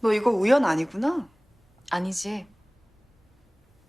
너 이거 우연 아니구나? 아니지.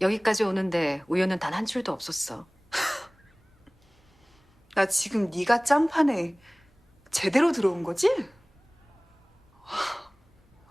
여기까지 오는데 우연은 단 한 줄도 없었어. 나 지금 네가 짬판에 제대로 들어온 거지? 와,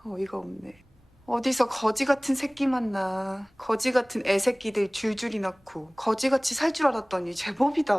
어이가 없네. 어디서 거지 같은 새끼 만나. 거지 같은 애새끼들 줄줄이 낳고 거지같이 살 줄 알았더니 제법이다.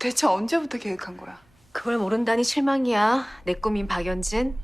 대체 언제부터 계획한 거야? 그걸 모른다니 실망이야. 내 꿈인 박연진.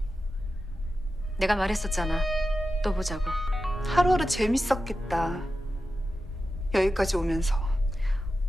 내가 말했었잖아. 또 보자고. 하루하루 재밌었겠다. 여기까지 오면서.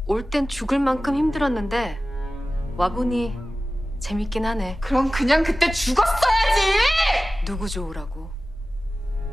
올 땐 죽을 만큼 힘들었는데 와보니 재밌긴 하네. 그럼 그냥 그때 죽었어야지! 누구 좋으라고.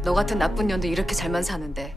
너 같은 나쁜 년도 이렇게 잘만 사는데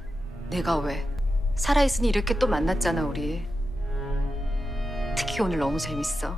내가 왜? 살아있으니 이렇게 또 만났잖아 우리. 특히 오늘 너무 재밌어.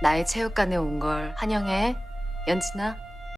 나의 체육관에 온 걸 환영해. 연진아.